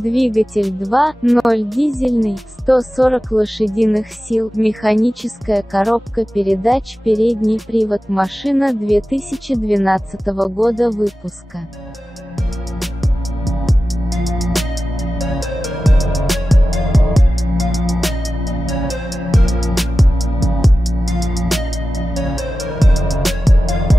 Двигатель 2.0 дизельный, 140 лошадиных сил, механическая коробка передач, передний привод машина 2012 года выпуска.